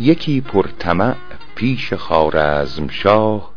یکی پرطمع پیش خارزم شاه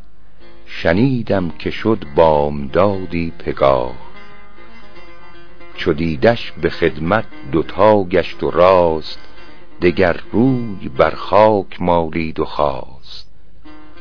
شنیدم که شد بامدادی پگاه. چو دیدش به خدمت دوتا گشت و راست دگر روی بر خاک مالید و خواست.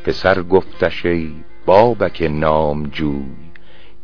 پسر گفتش ای بابک نامجوی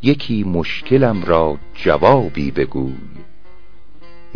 یکی مشکلم را جوابی بگوی.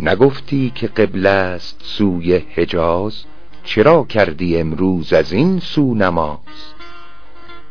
نگفتی که قبله است سوی حجاز؟ چرا کردی امروز از این سو نماز؟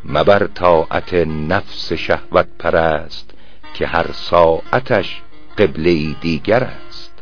مبر طاعت نفس شهوت پرست که هر ساعتش قبله دیگر است.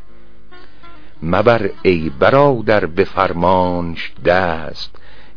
مبر ای برادر به فرمانش دست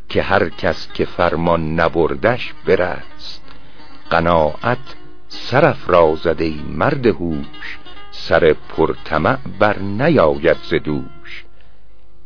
که هر کس که فرمان نبردش برست. قناعت سرف را ای مرد هوش سر پرطمع بر نیاید ز دوش.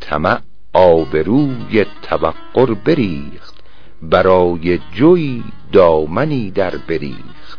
طمع آبروی توقر بریخت. برای جوی دامنی در بریخت.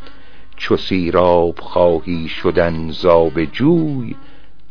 چو سیراب خواهی شدن زاب جوی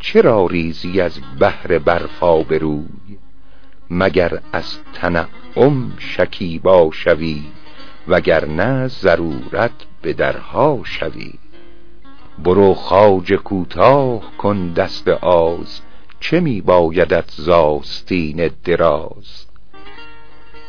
چرا ریزی از بهر برفا بروی؟ مگر از تنعم شکیبا شوی وگرنه ضرورت به درها شوی؟ برو خواجه کوتاه کن دست آز چه می بایدت زاستین دراز؟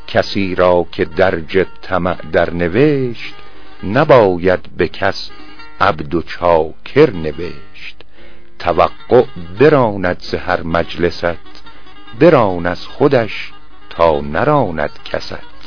کسی را که درج طمع در نوشت نباید به کس عبد و چاکر نوشت. توقع براند ز هر مجلست بران از خودش تا نراند کست.